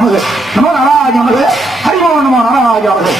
நமது நமோ நாராஜ நமது ஹரிமோ நமோ நாராஜ நமது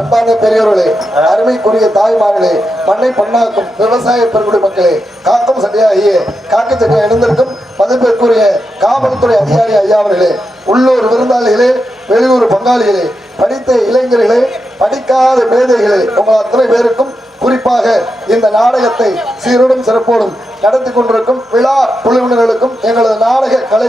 அன்பான பெரியவர்களே அருமைக்குரிய தாய்மார்களே மண்ணை பண்ணாக்கும் விவசாய பெருங்குடி மக்களே காக்கும் சட்டையாகிய காக்க சட்டையா எழுந்திருக்கும் மதிப்பிற்குரிய காவல்துறை அதிகாரி ஐயா அவர்களே உள்ளூர் விருந்தாளிகளே வெளியூர் பங்காளிகளே படித்த இளைஞர்களே படிக்காத மேதைகளே உங்கள் அத்தனை பேருக்கும் குறிப்பாக இந்த நாடகத்தை சீரோடும் சிறப்போடும் நடத்தி கொண்டிருக்கும் விழா குழுவினர்களுக்கும் எங்களது நாடக கலை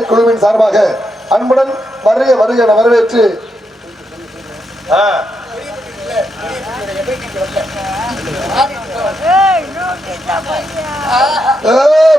குழுவின் சார்பாக அன்புடன் வருக வருக வரவேற்று ஏய்,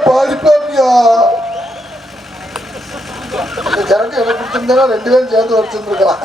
இந்த சரக்கு எனக்கு கொடுத்திருந்தா ரெண்டு பேரும் சேர்ந்து வச்சிருந்துருக்கலாம்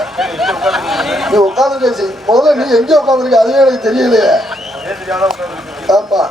நீ உட்காந்துருக்க முதல்ல நீ எங்க உட்காந்துருக்க அதுவே எனக்கு தெரியலையே. ஆமா.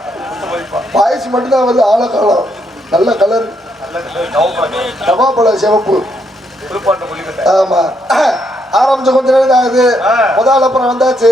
பாயசம் மட்டும்தான் வந்து ஆழ காலம் நல்ல கலர் நவாப்பழ சிவப்பு. ஆமா. ஆரம்பிச்ச கொஞ்ச நேரம் ஆகுது முதல் அப்புறம் வந்தாச்சு.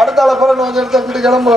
அடுத்த அப்புறம் கொஞ்சம் இடத்த விட்டு கிளம்பு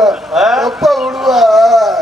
எப்ப விடுவா?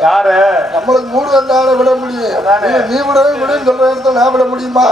யாரு? நம்மளுக்கு மூடு வந்தாலும் விட முடியும். நீ- விடவே சொல்ற இடத்துல நான் விட முடியுமா?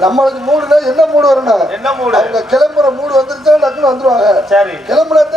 நம்மளுக்கு மூடுனா என்ன மூடு வரணும் என்ன மூடு? அவங்க கிளம்புற மூடு வந்துருச்சா டக்குன்னு வந்துருவாங்க. சரி.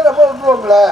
நம்ம விட்டுருவோம்ல.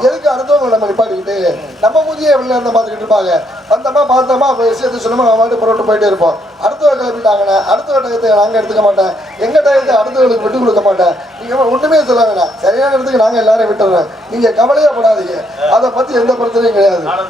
எதுக்கு அடுத்தவங்க நம்ம நிப்பாட்டிக்கிட்டு? நம்ம மூஞ்சியே வெளில இருந்தா பார்த்துக்கிட்டு இருப்பாங்க. வந்தோமா பார்த்தோமா அப்ப விஷயத்தை சொல்லுமா நம்ம பாட்டு புறப்பட்டு போயிட்டே இருப்போம். அடுத்தவங்க கிளம்பிட்டாங்கன்னா அடுத்த டயத்தை நாங்க எடுத்துக்க மாட்டேன். எங்க டயத்தை அடுத்தவங்களுக்கு விட்டு கொடுக்க மாட்டேன். நீங்க ஒண்ணுமே சொல்ல வேணாம். சரியான இடத்துக்கு நாங்க எல்லாரும் விட்டுறோம். நீங்க கவலையே படாதீங்க. அதை பத்தி எந்த பிரச்சனையும் கிடையாது. பட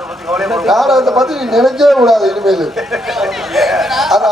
நாடகத்தை பத்தி நீ நினைக்கவே கூடாது இனிமேல். அதை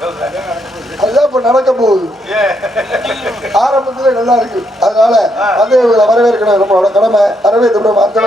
சொல்றேன். அதுதான் இப்ப நடக்க போகுது. ஆரம்பத்துல நல்லா இருக்கு. அதனால வந்து இவங்களை வரவேற்கணும். நம்மளோட கடமை. வரவேற்று அந்த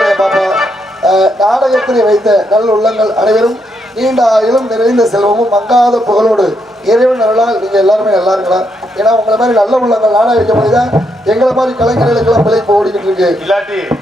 அஹ், நாடகத்தினை வைத்த நல்ல உள்ளங்கள் அனைவரும் நீண்ட ஆயுளும் நிறைந்த செல்வமும் மங்காத புகழோடு இறைவன் அருளால் நீங்க எல்லாருமே நல்லா இருக்கலாம். ஏன்னா உங்களை மாதிரி நல்ல உள்ளங்கள் நாடகம் வைக்க முடியுதான் எங்களை மாதிரி கலைஞர்களுக்கெல்லாம் பிழைப்பு ஓடிக்கிட்டு இருக்கு.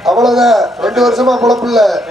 அவ்வளவுதான். ரெண்டு வருஷமா பொழப்பு இல்ல.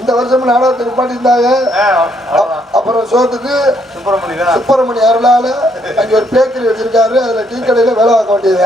இந்த வருஷம் நாடகத்தை நிப்பாட்டி இருந்தாங்க. ஆ, அவ்வளவுதான். அப்புறம் சோத்துக்கு சுப்பிரமணிய அருளால அங்க ஒரு பேக்கரி வச்சிருக்காரு. அதுல டீ கடையில வேலை பார்க்க வேண்டியது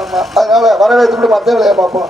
ஆமா. அதனால வரவேற்று மத்த வேலையை பார்ப்போம்.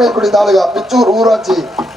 மாவட்டம் தாலுகா பிச்சூர் ஊராட்சி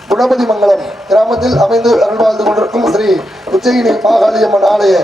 குணபதி மங்கலம் கிராமத்தில் அமைந்து அருள் வாழ்ந்து கொண்டிருக்கும் ஸ்ரீ உச்சகினி மாகாளியம்மன் ஆலய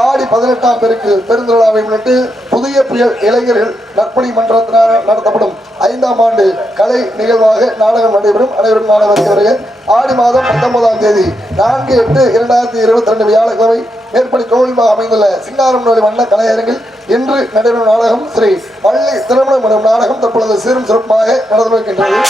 ஆடி பதினெட்டாம் பெருக்கு பெருந்திருவிழாவை முன்னிட்டு புதிய புயல் இளைஞர்கள் நற்பணி மன்றத்தினால் நடத்தப்படும். ஐந்தாம் ஆண்டு கலை நிகழ்வாக நாடகம் நடைபெறும். அனைவரும் நாடகம் வருகிறவர்கள் ஆடி மாதம் பத்தொன்பதாம் தேதி நான்கு எட்டு இரண்டாயிரத்தி இருபத்தி ரெண்டு வியாழக்கிழமை மேற்படி கோவில்மாக அமைந்துள்ள சிங்காரம் வண்ண கலையரங்கில் இன்று நடைபெறும் நாடகம் ஸ்ரீ பள்ளி திருமணம் எனும் நாடகம் தற்பொழுது சீரும் சிறப்பாக நடந்து வருகின்றது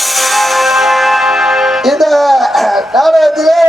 இந்த நாடகத்திலே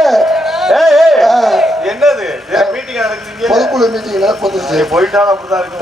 பொதுக்குழு மீட்டிங் நடப்பது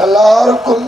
எல்லாருக்கும்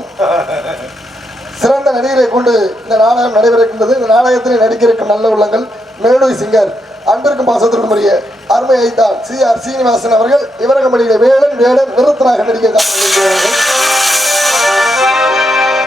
சிறந்த நடிகரை கொண்டு இந்த நாடகம் நடைபெறுகின்றது இந்த நாடகத்தில் நடிக்க இருக்கும் நல்ல உள்ளங்கள் மெலோடி சிங்கர். அன்பிற்கும் பாசத்திற்கும் உரிய அருமை ஐத்தான் சி ஆர் சீனிவாசன் அவர்கள் இவரகமடியில வேடன் வேடன் நிறுத்தனாக நடிக்க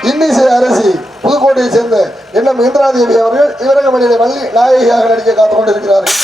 இன்னிசை அரசி புதுக்கோட்டையை சேர்ந்த என்ன இந்திராதேவி அவர்கள் இவரகமடியில வள்ளி நாயகியாக நடிக்க காத்துக் கொண்டிருக்கிறார்கள்.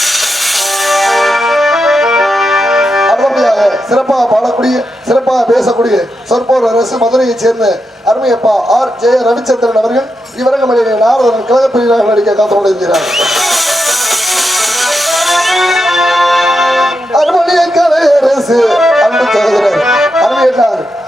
அடுத்தபடியாக சிறப்பாக பாடக்கூடிய சிறப்பாக பேசக்கூடிய சொற்போர் அரசு மதுரையைச் சேர்ந்த அருமையப்பா ஆர் ஜெய ரவிச்சந்திரன் அவர்கள் இவரகமடியில நாரதன் கழகப்பிரிவாக நடிக்க காத்துக் கொண்டிருக்கிறார்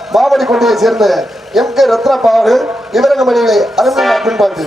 அருமையன்னார் மாவடி கொண்டையை சேர்ந்த எம் கே ரத்னப்பா அவர்கள் இவரகமணிகளை அருமையான பின்பாட்டு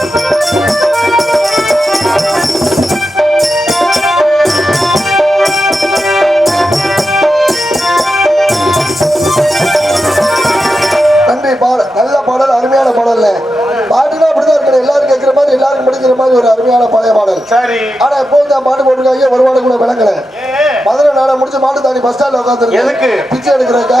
எதுக்கு? பிச்சை எடுக்கிறக்கா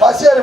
பஸ் ஏறி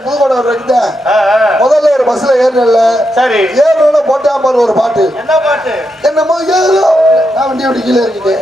ஆ, ஆ. முதல்ல ஒரு பஸ்ல ஏறினல சரி. ஏறணும்னா போட்டா பாரு ஒரு பாட்டு. என்ன பாட்டு? என்னமோ ஏதோ. நான் வண்டி விட்டு கீழே இருக்கேன்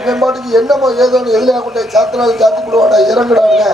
இவன் பாட்டுக்கு என்னமோ ஏதோன்னு எல்லையா கொண்டு சாத்தினாலும் சாத்தி விடுவாடா இறங்குடாங்க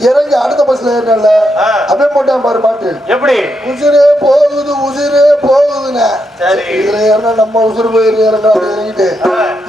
இறங்கி அடுத்த பஸ்ல ஏறினல ஆ. அப்படியே போட்டான் பாரு பாட்டு. எப்படி? உசுரே போகுது உசுரே சரி. இதுல ஏறினா நம்ம உசுறு போயிரு இறங்கா இறங்கிட்டு.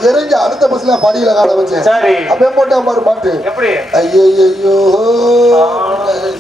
இறங்கி அடுத்த பஸ்ல படியில கால வச்சேன். சரி. அப்படியே போட்டான் பாரு பாட்டு எப்படி? ஐயையோ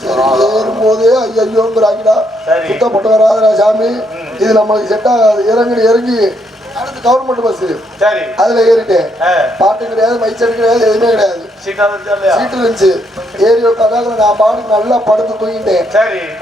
சரி ஏறும்போதே ஐயோங்கிறாங்கடா சரி. சுத்தப்பட்டு வராதுடா சாமி. இது நம்மளுக்கு செட் ஆகாது. இறங்கி இறங்கி. அடுத்து கவர்மெண்ட் பஸ் அதுல ஏறிட்டேன். பாட்டு கிடையாது மைச்சல் கிடையாது எதுவுமே கிடையாது. சீட்டா இருந்துச்சா ஏறி உட்காந்தாங்க நான் பாட்டுக்கு நல்லா படுத்து தூங்கிட்டேன்.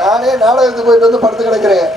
நானே நாடகத்துக்கு போயிட்டு வந்து படுத்து கிடக்கிறேன்.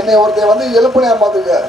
என்னை ஒருத்தன் வந்து எழுப்புனே பாத்துக்க.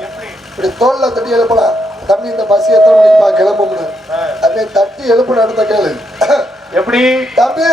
இப்படி தோல்ல தட்டி எழுப்பலாம் தம்பி இந்த பஸ் எத்தனை மணிக்குப்பா கிளம்பும்னு. ஆ, அப்படியே தட்டி எழுப்புன அடுத்த கேளு. எப்படி? தம்பி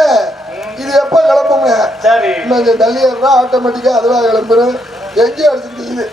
இது எப்ப கிளம்புங்க சரி. இன்னும் இந்த தள்ளியர்னா ஆட்டோமேட்டிக்கா அதுவா கிளம்பிடும் எங்கேயும் அடிச்சுட்டு இது.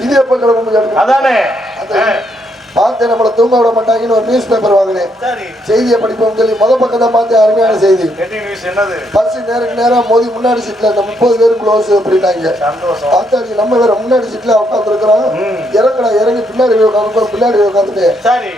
இது எப்ப அதானே. ஆ, பார்த்து நம்மளை தூங்க விட மாட்டாங்கன்னு ஒரு நியூஸ் பேப்பர் வாங்கினேன் செய்தியை படிப்போம் சொல்லி முத பக்கத்தை பார்த்து அருமையான செய்தி. பஸ் நேருக்கு நேரம் மோதி முன்னாடி சீட்ல இந்த முப்பது பேரும் க்ளோஸ் அப்படின்னாங்க. பார்த்தாடி நம்ம வேற முன்னாடி சீட்ல உட்காந்துருக்கிறோம் இறங்கி பின்னாடி போய் உட்காந்து பின்னாடி போய் உட்காந்துட்டு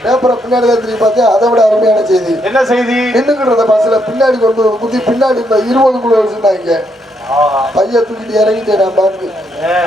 பேப்பரை பின்னாடி திரும்பி பார்த்தேன் அதை விட அருமையான செய்தி. என்ன செய்தி? நின்னுக்கிற பஸ்ல பின்னாடி கொண்டு குத்தி பின்னாடி இருபது குள்ள வச்சிருந்தாங்க. பைய தூக்கிட்டு இறங்கிட்டேன் நான் பாட்டு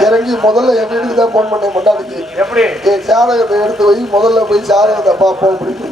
இறங்கி முதல்ல என் வீட்டுக்கு தான் போன் பண்ணேன் எப்படி? என் ஜாதகத்தை எடுத்து வை முதல்ல போய் ஜாதகத்தை பார்ப்போம் அப்படின்னு.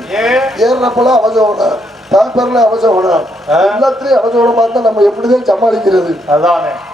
ஏறினப்பெல்லாம் அவசரம் பேப்பர்ல அவசரம் எல்லாத்துலயும் அவசரமா இருந்தா நம்ம எப்படிதான் சமாளிக்கிறது.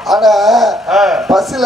ஆனா. பஸ்ல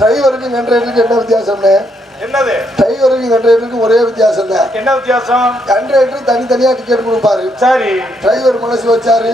டிரைவருக்கும் கண்ட்ரைவருக்கும் என்ன வித்தியாசம்னு? என்னது? டிரைவருக்கும் கண்ட்ரைவருக்கும் ஒரே வித்தியாசம் தான் என்ன வித்தியாசம்? கண்ட்ரைவர் தனித்தனியா டிக்கெட் கொடுப்பாரு. சரி. டிரைவர் மனசு வச்சாரு.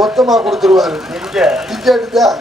மொத்தமா கொடுத்துருவாரு. டிக்கெட் தான்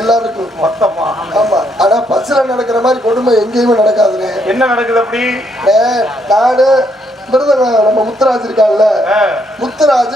எல்லாருக்கும். மொத்தமா? ஆமா. ஆனா பஸ்ல நடக்கிற மாதிரி கொடுமை எங்கேயுமே நடக்காதுண்ணே என்ன நடக்குது அப்படி? நாடு நம்ம முத்துராஜ் இருக்காங்கல்ல. முத்துராஜ்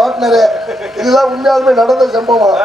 பார்ட்னரு இதுதான் உண்மையாலுமே நடந்த சம்பவம்?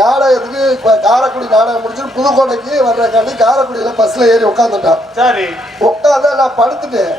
நாடகத்துக்கு இப்ப காரைக்குடி நாடகம் முடிச்சுட்டு புதுக்கோட்டைக்கு வர்றக்காண்டி காரைக்குடியில பஸ்ல ஏறி உட்காந்துட்டான் சரி. உட்காந்து நான் படுத்துட்டேன்.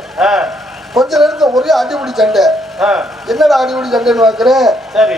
கொஞ்ச நேரத்துல ஒரே அடிபுடி சண்டை. என்னடா அடிபுடி சண்டைன்னு பாக்குறேன்?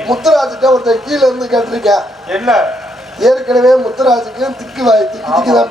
முத்துராஜ்கிட்ட ஒருத்தன் கீழே இருந்து கேட்டிருக்கேன். என்ன? ஏற்கனவே முத்துராஜுக்கு திக்கு வாய் திக்கு திக்கு தான்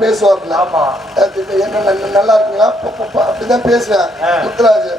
அது என்ன நல்ல- இருக்குங்களா? அப்படிதான் பேசுவேன். முத்துராஜ்.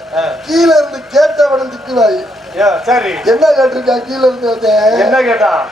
கீழே இருந்து கேட்டவனும் திக்கு வாய். என்ன கேட்டிருக்கான் கீழே இருந்து என்ன கேட்டா?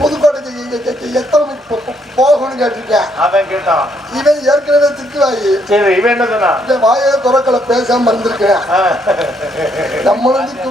புதுக்கோட்டைக்கு எத்தனை போகணும்னு கேட்டிருக்கேன். அவன் கேட்டான். இவன் ஏற்கனவே திக்கு வாய் சரி இவன் என்ன சொன்னா இந்த வாயை துறக்கல பேசாம இருந்திருக்கிறேன். நம்மளும் திக்கு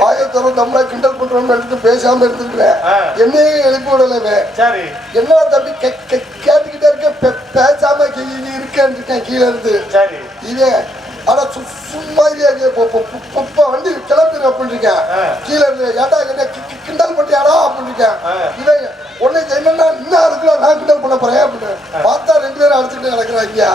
வாய் துற நம்மள கிண்டல் பண்றோம்னு நினைச்சு பேசாம இருந்திருக்கிறேன். என்னையும் எழுப்பி விடலவே சரி. என்ன தம்பி கேட்டுக்கிட்டே இருக்க பேசாம இருக்கேன்னு இருக்கேன் கீழே இருந்து. சரி. இவன் ஆனா சும்மா இல்லையா நீ போ- போ- போ- போ- போ, வண்டி கிளம்பிடு அப்படின்னு இருக்கேன். கீழே ஏன்டா என்ன கிண்டல் பண்ணியாடா அப்படின்னு இருக்கேன் ஆ. இவன் உன்னை என்னன்னா இன்னும் அதுக்குள்ள நான் கிண்டல் பண்ண போறேன் அப்படின்னு பார்த்தா ரெண்டு பேரும் அடிச்சுட்டு நடக்கிறாங்க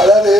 அதாவது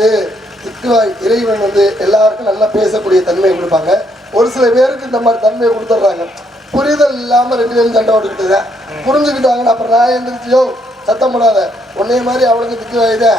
திக்குவாய் இறைவன் வந்து எல்லாருக்கும் நல்லா பேசக்கூடிய தன்மையை கொடுப்பாங்க ஒரு சில பேருக்கு இந்த மாதிரி தன்மையை கொடுத்துட்றாங்க புரிதல் இல்லாம ரெண்டு பேரும் சண்டை ஓட்டுக்கிட்டு புரிஞ்சுக்கிட்டாங்கன்னா அப்புறம் நான் எந்திரிச்சியோ சத்தம் போடாத உன்னைய மாதிரி அவனுக்கு திக்கு வாயுதே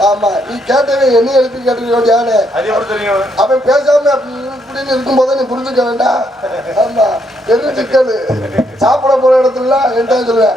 ஆமா நீ கேட்டவே என்ன எழுப்பி எப்படி தெரியும்? அவன் பேசாம இப்படின்னு இருக்கும்போது நீ புரிஞ்சுக்க வேண்டாம் ஆமா பெரும் சிக்கல்? சாப்பிட போற இடத்துல என்ன சொல்லுவேன்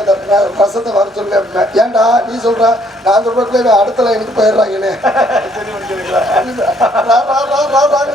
இந்த ர- ரசத்தை வர சொல்லு அப்படின்னா. ஏன்டா நீ சொல்ற? நான் சொல்றதுல அடுத்த லைனுக்கு போயிடுறாங்கன்னு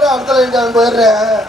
அடுத்த லைனுக்கு அவன் போயிடுறேன்.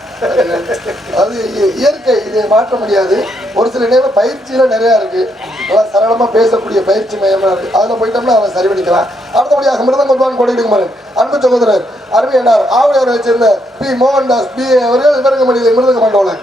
அது இயற்கை இதை மாற்ற முடியாது. ஒரு சில நேரம் பயிற்சியில நிறைய இருக்கு. நல்லா சரளமா பேசக்கூடிய பயிற்சி மையமா இருக்கு. அதுல போயிட்டோம்னா அவன் சரி பண்ணிக்கலாம். அடுத்தபடியாக மிருதம் கொள்வான் கொடையிடுங்க அன்பு சகோதரர் அருமையனார் ஆவணியாரை சேர்ந்த பி. மோகன்தாஸ் பி. ஏ. விவரங்க விவரங்கமணியில் மிருதங்க மண்டோலன்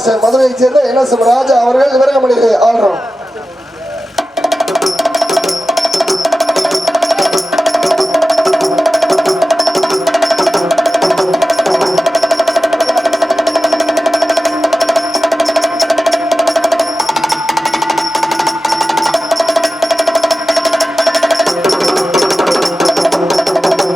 மாஸ்டர் மதுரையைச் சேர்ந்த என் எஸ் ராஜா அவர்கள் விவரங்கமணியிலே ஆள்றோம்.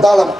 தாளம்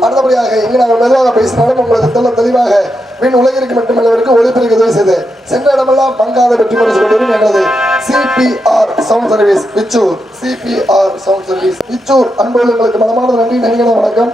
அடுத்தபடியாக இங்கு நாங்கள் மெதுவாக பேசினாலும் உங்களுக்கு தெல்ல தெளிவாக விண் உலகிற்கு மட்டுமல்லவருக்கு ஒளிபெருக்க உதவி செய்து சென்ற இடமெல்லாம் பங்காத வெற்றி பெற்று கொண்டிருக்கும் எங்களது CPR sound service Vichur CPR sound service Vichur அன்புகளுக்கு மனமான நன்றி நன்றிகள் வணக்கம்.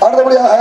அடுத்தபடியாக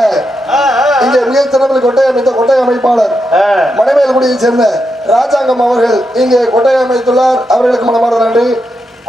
இங்கே மிக திறமையில் கொட்டை அமைத்த கொட்டை அமைப்பாளர் ஆ. மணிமேல்குடியைச் சேர்ந்த ராஜாங்கம் அவர்கள். இங்கே கொட்டை அமைத்துள்ளார். அவர்களுக்கு மனமார்ந்த நன்றி.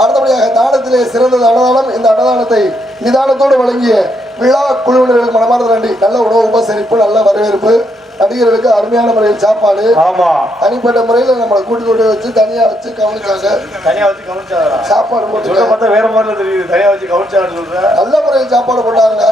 அடுத்தபடியாக தானத்திலே சிறந்தது அன்னதானம். இந்த அன்னதானத்தை நிதானத்தோடு வழங்கிய விழா குழுவினர்களுக்கு மனமார்ந்த நன்றி. நல்ல உணவு உபசரிப்பு நல்ல வரவேற்பு. நடிகர்களுக்கு அருமையான முறையில் சாப்பாடு. ஆமா. தனிப்பட்ட முறையில் நம்மளை கூட்டி கூட்டி வச்சு தனியா வச்சு கவனிச்சாங்க. தனியா வச்சு கவனிச்சாடா சாப்பாடு போட்டு பார்த்தா வேற மாதிரில தெரியுது. தனியா வச்சு கவனிச்சாடு சொல்ற? நல்ல முறையில் சாப்பாடு போட்டாங்க.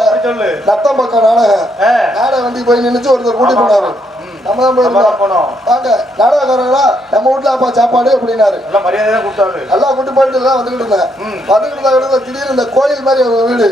நத்தம் பக்கம் நாடகம். நாடகம் வண்டி போய் நின்னுச்சு ஒருத்தர் கூட்டி. போனாரு. நம்ம தான் போயிருந்தோம் வாங்க நாடகக்காரங்களா நம்ம வீட்டுல அப்பா சாப்பாடு அப்படின்னாரு. நல்லா மரியாதை தான் கூப்பிட்டாரு நல்லா கூட்டி போயிட்டு எல்லாம் வந்துகிட்டு இருந்தேன். வந்துகிட்டு இருந்த திடீர்னு இந்த கோயில் மாதிரி ஒரு வீடு.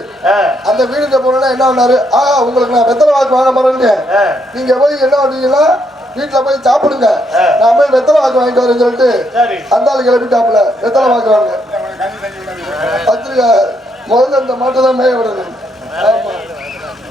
அந்த வீடுகிட்ட போனோன்னா என்ன பண்ணாரு? ஆ உங்களுக்கு நான் வெத்தலை வாக்கு வாங்க மறந்துட்டேன் ஆ, நீங்க போய் என்ன பண்ணீங்கன்னா வீட்டுல போய் சாப்பிடுங்க. நான் போய் வெத்தலை வாக்கு வாங்கிட்டு வரேன்னு சொல்லிட்டு அந்த ஆளு கிளப்பிட்டாப்புல வெத்தலை வாக்கு வாங்க. பத்திரிக்கை முதல்ல இந்த மாட்டை தான் மேய விடணும்.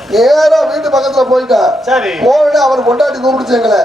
நேரா வீட்டு பக்கத்துல போயிட்டேன் சரி. போனே அவர் பொண்டாட்டி கூப்பிடுச்சு எங்களை.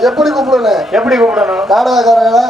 எப்படி கூப்பிடணும்? எப்படி கூப்பிடணும்? நாடகக்காரங்களா?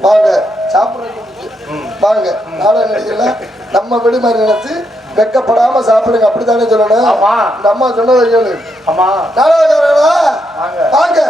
வாங்க. சாப்பிடுறதுக்கு வாங்க. நாடக நடிகர்ல நம்ம வீடு மாதிரி நினைச்சு வெக்கப்படாம சாப்பிடுங்க. அப்படித்தானே சொல்லணும். இந்த அம்மா சொன்னதை கேளு. ஆமா. நாடகக்காரங்களா? வாங்க.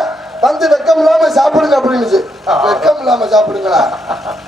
வந்து வெக்கம் இல்லாம சாப்பிடுங்க அப்படின்னுச்சு. வெக்கம் இல்லாம சாப்பிடுங்களா?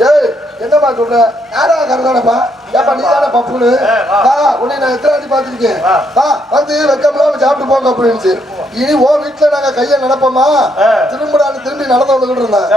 ஏய் என்னம்மா சொல்ற? நாடகக்காரன் தானப்பா ஏப்பா நீ தானே பப்புனு ஆ, வா. உன்னை நான் எத்தனை வாட்டி பார்த்திருக்கேன்? வா. வா வந்து வெக்கம் இல்லாம சாப்பிட்டு போங்க அப்படின்னுச்சு. இனி ஓ வீட்டுல நாங்க கையை நடப்போமா ஆ. திரும்பிடான்னு திரும்பி நடந்து வந்துகிட்டு இருந்தேன்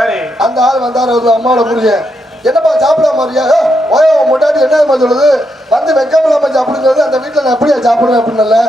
அந்த ஆள் வந்தாரு ஒரு அம்மாவோட புரியும் என்னப்பா சாப்பிடாம இருக்கியா? ஏ, ஓயோ முன்னாடி என்ன சொல்லுது? வந்து வெக்கம் இல்லாம சாப்பிடுங்கிறது அந்த வீட்டுல நான் எப்படியா சாப்பிடுவேன் அப்படின்னு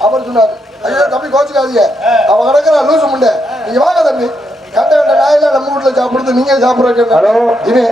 அவர் சொன்னாரு ஐயோ தம்பி கோச்சுக்காதீங்க. அவன் கிடக்குறா லூசு முண்டை. நீங்க வாங்க தம்பி. கண்ட கண்ட நாயெல்லாம் நம்ம வீட்டுல சாப்பிடுறது நீங்க சாப்பிடுறீங்க ஹலோ. இவன்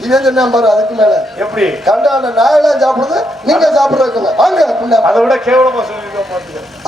இவன் சொன்னா பாரு அதுக்கு மேல. எப்படி? கண்ட கண்ட நாயெல்லாம் சாப்பிடுறது நீங்க சாப்பிடுறதுல வாங்க அதை விட கேவலமா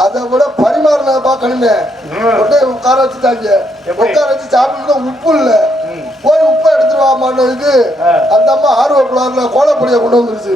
அதை விட பரிமாறினதை பார்க்கணுமே. ம். கொண்டு போய் உட்கார வச்சுட்டாங்க? உட்கார வச்சு சாப்பிட்டு உப்பு இல்ல. ம். போய் உப்பு எடுத்துட்டு வாமான்னதுக்கு ஆ. அந்த அம்மா ஆர்வ பிள்ளாருல கோலப்பொடியை கொண்டு வந்துருச்சு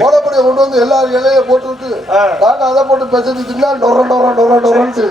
கோலப்பொடியை கொண்டு வந்து எல்லாரும் இலையில போட்டு விட்டு. நாங்க அதை போட்டு பெசஞ்சு தின்னா டொர டொர டொர டொரன்ட்டு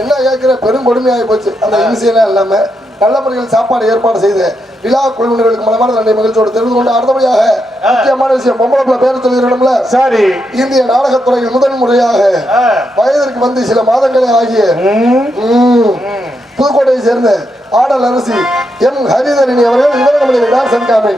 என்ன கேட்கிற பெரும் கொடுமையாகி போச்சு அந்த இனிசியெல்லாம் இல்லாம நல்ல முறையில் சாப்பாடு ஏற்பாடு செய்து விழா குழுவினர்களுக்கு மனமான நன்றி மகிழ்ச்சியோடு தெரிந்து கொண்டு அடுத்தபடியாக முக்கியமான விஷயம் பொம்பளை பேர் சொல்லிடணும்ல? சரி. இந்திய நாடகத்துறையில் முதன் முறையாக. வயதிற்கு வந்து சில மாதங்களே ஆகிய. புதுக்கோட்டையை சேர்ந்த ஆடல் அரசி எம் ஹரிதரணி அவர்கள் இவரகமணி டான்ஸ் காமி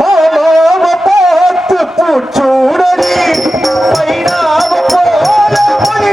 மாமாவ பார்த்து பூச்சூடடி போல மொழி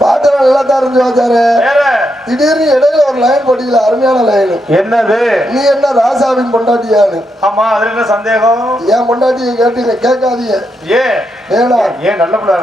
பாட்டெல்லாம் நல்லா தான் வாத்தியாரு வேற. திடீர்னு இடையில ஒரு லைன் போட்டீங்களா அருமையான லைன் என்னது? நீ என்ன ராசாவின் பொண்டாட்டியான்னு? ஆமா அதுல என்ன சந்தேகம்? என் பொண்டாட்டியை கேட்டீங்க கேட்காதீங்க. ஏன் வேணாம் ஏன் நல்ல பிள்ளை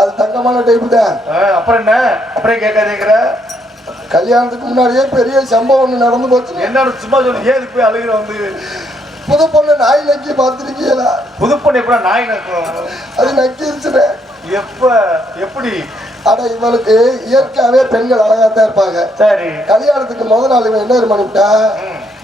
அது தங்கமான டைப் தான். அப்புறம் என்ன? அப்புறம் கேட்காதீங்கிற? கல்யாணத்துக்கு முன்னாடியே பெரிய சம்பவம் நடந்து போச்சு. என்ன சும்மா சொல்லு. இதுக்கு போய் அழுகிற வந்து? புது பொண்ணு நாய் நக்கி பார்த்துருக்கீங்களா? புது பொண்ணு எப்படா நாய் நக்கும்? அது நக்கிருச்சுனே. எப்ப எப்படி? ஆனா இவளுக்கு இயற்கையாவே பெண்கள் அழகா தான் இருப்பாங்க. சரி. கல்யாணத்துக்கு முத நாள் இவன் என்ன பண்ணிவிட்டா.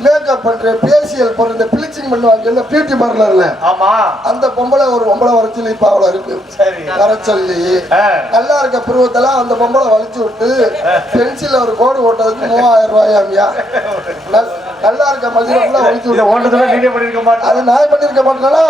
மேக்கப் பண்றேன் பேசியல் போடுற இந்த பிளீச்சிங் பண்ணுவாங்க இல்ல பியூட்டி பார்லர்ல ஆமா. அந்த பொம்பளை ஒரு பொம்பளை வர சொல்லி இப்ப அவளை இருக்கு. வர சொல்லி. நல்லா இருக்க பருவத்தெல்லாம் அந்த பொம்பளை வலிச்சு விட்டு பென்சில்ல ஒரு கோடு ஓட்டதுக்கு மூவாயிரம் ரூபாயாமியா. நல்லா இருக்க மதியம் வலிச்சு இதை விட்டு ஒன்றதுல நீங்க பண்ணிருக்க மாட்டேன் அதை நான் பண்ணிருக்க மாட்டேனா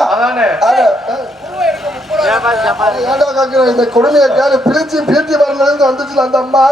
கேக்குற? இந்த கொடுமையை கேளு. பிரிச்சு பியூட்டி பார்லர்ல இருந்து வந்துச்சுல அந்த அம்மா.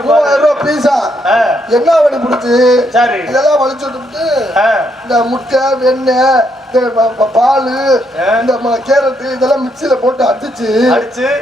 மூவாயிரம் ரூபாய் பீஸா? என்ன வழி பிடிச்சி? இதெல்லாம் வலிச்சு விட்டுட்டு ஆ, இந்த முட்டை வெண்ணெய் இந்த பாலு இந்த ம- கேரட்டு இதெல்லாம் மிக்சியில போட்டு அடிச்சு.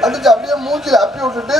அடிச்சு அப்படியே மூஞ்சில அப்பி விட்டுட்டு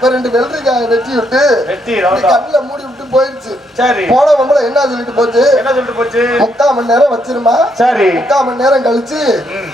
ரெண்டு வெள்ளரிக்காய் வெட்டி விட்டு கண்ணுல மூடி விட்டு போயிருச்சு. சரி. போன பொம்பளை என்ன சொல்லிட்டு போச்சு? என்ன சொல்லிட்டு போச்சு? முக்கால் மணி நேரம் வச்சிருமா? சரி. முக்கால் மணி நேரம் கழிச்சு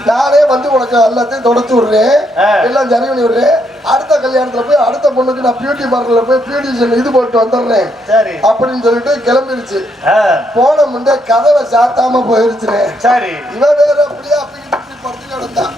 நானே வந்து உனக்கு எல்லாத்தையும் தொடச்சு விடுறேன். எல்லாம் சரி பண்ணி விடுறேன். அடுத்த கல்யாணத்துல போய் அடுத்த பொண்ணுக்கு நான் பியூட்டி பார்லர்ல போய் பியூட்டிஷியன் இது போட்டு வந்துடுறேன். சரி. அப்படின்னு சொல்லிட்டு கிளம்பிடுச்சு ஆ, போன முண்டே கதவை சாத்தாம போயிருச்சுனே. சரி. இவன் வேற அப்படியே இப்படி படுத்து கிடந்தான்.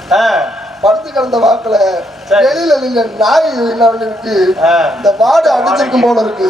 படுத்து கிடந்த வாக்குல. வெளியில நீங்க நாய் என்ன இருக்கு இந்த வாடு அடிச்சிருக்கும் போல இருக்கு.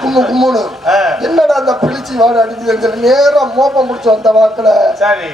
கும்மு கும்முன்னு. ஆ, என்னடா அந்த பிளிச்சி வாடு அடிக்குதுன்னு சொல்லி நேரா மோப்பம் முடிச்சு வந்த வாக்குல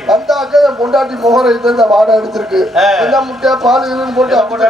வந்தாக்க பொண்டாட்டி முகரைட்டு இந்த வாடை அடிச்சிருக்கு. என்ன முட்டையா பால் இதுன்னு போட்டு அப்படி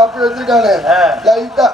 அப்படி வச்சிருக்கானே. ஆ. லைட்டா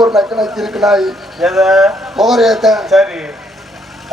ஒரு நக்கு நக்கி இருக்கு நாய். எதை? முகரையத்த சரி.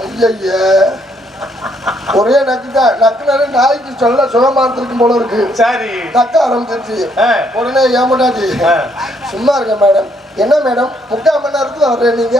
ஐயய்ய ஒரே நக்கு தான் நக்குனாலே நாய்க்கு சொல்ல சுகமா இருந்திருக்கும் போல இருக்கு. சரி. நக்க ஆரம்பிச்சிருச்சு. உடனே ஏமாட்டாச்சு. சும்மா இருக்க மேடம். என்ன மேடம்? முக்கால் மணி நேரத்துல வர்றேன் நீங்க.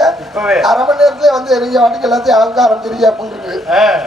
அரை மணி நேரத்துல வந்து நீங்க வாட்டுக்கு எல்லாத்தையும் அங்க ஆரம்பிச்சிருக்கீங்க அப்படின்னு இருக்கு.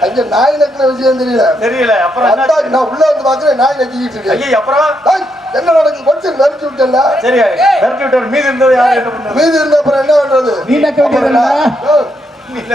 அங்க நாய் நக்கின விஷயம் தெரியல. தெரியல. அப்புறம் நான் உள்ள வந்து பாக்குறேன் நாய் நக்கிக்கிட்டு இருக்கேன் ஐயா அப்புறம்? என்ன நடக்குது? கொஞ்சம் நெருக்கி விட்டல சரி மீதி இருந்தது மீதி இருந்த அப்புறம் என்ன பண்றது? நீ நக்க?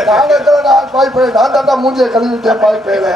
நான், ஏய், நான் பாய் போய் நான் தாண்டா மூஞ்சியை கழுவிட்டேன் பாய் போயில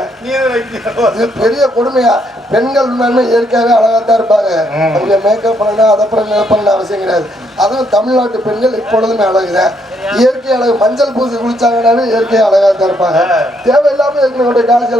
பெரிய கொடுமையா? பெண்கள் உண்மையுமே இயற்கையாவே அழகா தான் இருப்பாங்க அவங்க மேக்கப் பண்ணணும் அதை பண்ணணும் இதை பண்ணணும் அவசியம் கிடையாது. அதுவும் தமிழ்நாட்டு பெண்கள் எப்பொழுதுமே அழகுதான். இயற்கை அழகு மஞ்சள் பூசி குளிச்சாங்கனாலே இயற்கை அழகா தான் இருப்பாங்க. தேவையில்லாம இருக்கிறவங்க காசு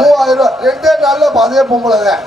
மூவாயிரம் ரூபாய். ரெண்டே நாள்ல அதே பொம்பளை தான்.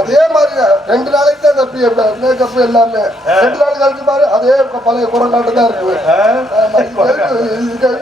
அதே மாதிரி. ரெண்டு நாளைக்கு தான் தப்பி மேக்கப் எல்லாமே. ரெண்டு நாள் கழிச்சு பாரு அதே பழைய குரங்காட்டு தான் இருக்கு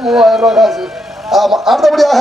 மூவாயிரம் ரூபாய் காசு. ஆமா அடுத்தபடியாக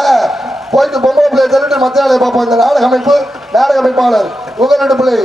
போயிட்டு பொம்பளை பிள்ளைய தள்ளிட்டு மத்திய பார்ப்போம். இந்த நாடக அமைப்பு நாடக அமைப்பாளர் உங்களுடைய பிள்ளை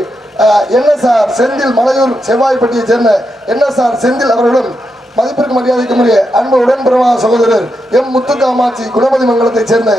என்ன சார் செந்தில் மலையூர் செவ்வாய்ப்பட்டியை சேர்ந்த என்ன சார் செந்தில் அவர்களும் மதிப்பிற்கு மரியாதைக்கு உரிய அன்பு உடன்பிறவா சகோதரர் எம் முத்து காமாட்சி குணமதி மங்கலத்தைச் சேர்ந்த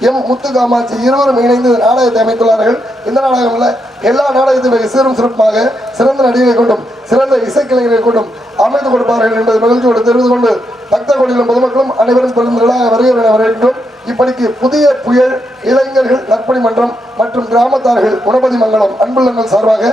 எம் முத்து காமாட்சி இருவரும் இணைந்து நாடகத்தை அமைத்துள்ளார்கள். இந்த நாடகம் இல்ல எல்லா நாடகத்தையும் சீரும் சிறப்பாக சிறந்த நடிகரை கொண்டும் சிறந்த இசைக்கலைஞரை கொண்டும் அமைத்து கொடுப்பார்கள் என்பதை மகிழ்ச்சியோடு தெரிந்து கொண்டு பக்த கோடிகளும் பொதுமக்களும் அனைவரும் பெருந்திரளாக வருகிறவரை வரவேற்கிறோம் இப்படிக்கு புதிய புயல் இளைஞர்கள் நற்பணி மன்றம் மற்றும் கிராமத்தார்கள் குணபதி மங்கலம் அன்புள்ளங்கள் சார்பாக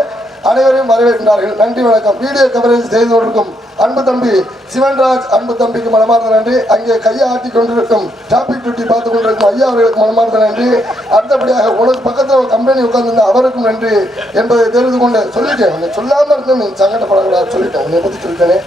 அனைவரையும் வரவேற்கின்றார்கள். நன்றி வணக்கம். வீடியோ கவரேஜ் செய்து கொண்டிருக்கும் அன்பு தம்பி சிவன்ராஜ் அன்பு தம்பிக்கு மனமார்ந்த நன்றி. அங்கே கையை ஆட்டி கொண்டிருக்கும் டிராபிக் டியூட்டி பார்த்து கொண்டிருக்கும் ஐயா அவர்களுக்கு மனமார்ந்த நன்றி. அடுத்தபடியாக உனக்கு பக்கத்தில் ஒரு கம்பெனி உட்கார்ந்திருந்த அவருக்கும் நன்றி என்பதை தெரிந்து கொண்டு சொல்லிட்டேன். சொல்லாமல் இருந்தேன். சங்கடப்படக்கூடாது. சொல்லிட்டேன். உன்னை பற்றி சொல்லிட்டேனே.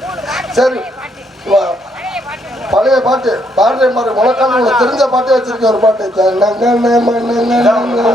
சரி வா. பழைய பாட்டு பாடுறேன் பாரு உனக்கான உனக்கு தெரிஞ்ச பாட்டே வச்சிருக்கேன் ஒரு பாட்டு.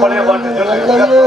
பழைய பாட்டு. சொல்லு.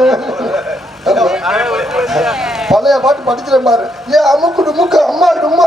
பழைய பாட்டு படிக்கிறேன் பாரு. ஏ அமுக்கு டுமுக்கு அம்மா டும்மா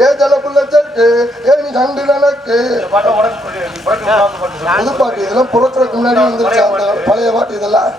ஏ ஜலப்புள்ள சட்டு ஏ நீ கண்டு எனக்கு இந்த பாட்டை உடனே சொல்லி, நீ புரட்டு விடாம பாட்டு சொல்லு. புது பாட்டு இதெல்லாம் புறக்கிறதுக்கு முன்னாடி வந்துருச்சு. அந்த பழைய பாட்டு இதெல்லாம்.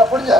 அப்படிங்க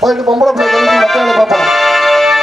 போயிட்டு பொம்பளை பிள்ளை பார்ப்போம்.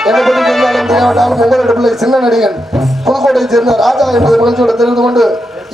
என்னை பற்றி தெரிஞ்சாலும் தெரியாவிட்டாலும் உங்களுடைய பிள்ளை சின்ன நடிகன் புதுக்கோட்டையை சேர்ந்த ராஜா என்பதை மகிழ்ச்சியோட தெரிந்து கொண்டு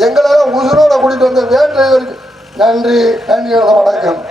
எங்களால் உசுரோட கூட்டிட்டு வந்த வேன் டிரைவருக்கு நன்றி நன்றி வணக்கம்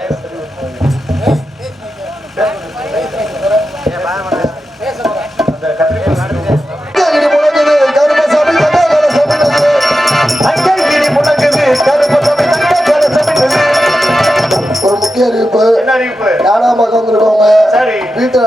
அந்த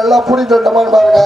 நல்லா பூட்டிட்டு வந்துட்டோமான்னு பாருங்க.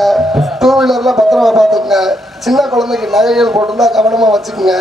டூ வீலர்ல பத்திரமா பாத்துக்கங்க சின்ன குழந்தைக்கு நகைகள் போட்டிருந்தா கவனமா வச்சுக்கோங்க.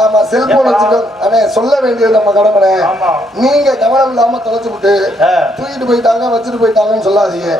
ஆமா செல்போன் வச்சுட்டோம் அண்ணே சொல்ல வேண்டியது நம்ம கடமை நீங்க கவனம் இல்லாம தொலைச்சு விட்டு தூக்கிட்டு போயிட்டாங்க வச்சுட்டு போயிட்டாங்கன்னு சொல்லாதீங்க.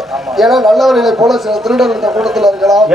ஏன்னா நல்லவர்களை போல சில திருடர் இந்த கூட்டத்துல இருக்கலாம்.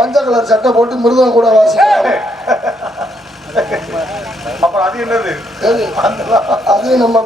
மஞ்சள் கலர் சட்டை போட்டு மிருதம் கூட வாசிக்கலாம். அது நம்ம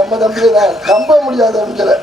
நம்ம தம்பியே தான் நம்ப முடியாத அமைச்சல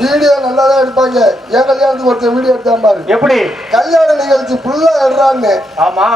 வீடியோ நல்லா தான் எடுப்பாங்க. என் கல்யாணத்துக்கு ஒருத்தர் வீடியோ எடுத்தான் பாரு. எப்படி? கல்யாண நிகழ்ச்சி ஃபுல்லா எடுறான்னு. ஆமா.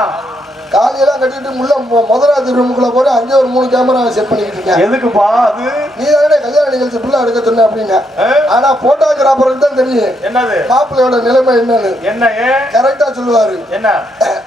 காலையெல்லாம் கட்டிட்டு முள்ள மொ- முதலாவது ரூமுக்குள்ள போற அங்கே ஒரு மூணு கேமரா செட் பண்ணிக்கிட்டு இருக்கேன். எதுக்குப்பா அது? நீ தானே கல்யாண நிகழ்ச்சி ஃபுல்லா எடுக்க சொன்ன அப்படின்னா? ஆனா போட்டோகிராஃபருக்கு தான் தெரியும். என்னது? மாப்பிள்ளையோட நிலைமை என்னன்னு. என்ன கரெக்டா சொல்லுவாரு. என்ன?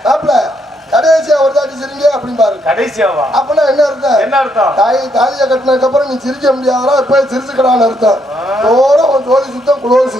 மாப்பிள்ள கடைசியா ஒரு தாட்டி சிரிங்க அப்படிம்பாரு கடைசியாவா? அப்படின்னா என்ன அர்த்தம்? என்ன அர்த்தம்? தாய் தாலியை கட்டினதுக்கு அப்புறம் நீ சிரிக்க முடியாதா? இப்ப சிரிச்சுக்கடான்னு அர்த்தம். தோறும் உன் தோழி சுத்தம் குளோஸ்.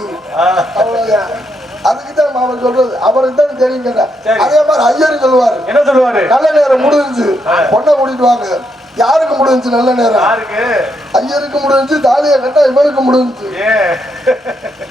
அதுக்கு தான் அவர் சொல்றது. அவருக்கு தான் தெரியுங்க சரி. அதே மாதிரி ஐயர் சொல்லுவாரு. என்ன சொல்லுவாரு? நல்ல நேரம் முடிஞ்சுச்சு. பொண்ணை கூட்டிட்டு வாங்க. யாருக்கு முடிஞ்சுச்சு நல்ல நேரம்? யாருக்கு? ஐயருக்கு முடிஞ்சு தாலியை கட்டா இவனுக்கு முடிஞ்சுச்சு. ஏன்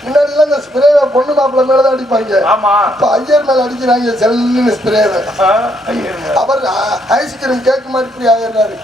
முன்னாடி ஸ்ப்ரேவை பொண்ணு மாப்பிள்ளை மேலதான் அடிப்பாங்க. இப்ப ஐயர் மேல அடிக்கிறாங்க செல்லுன்னு ஸ்ப்ரேவை. அவர் ஐஸ்கிரீம் கேக் மாதிரி இப்படி ஆயிடுறாரு.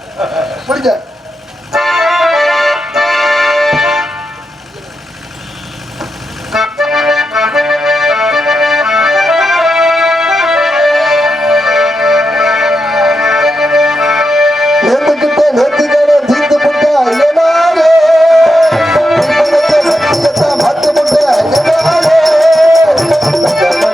முடிக்க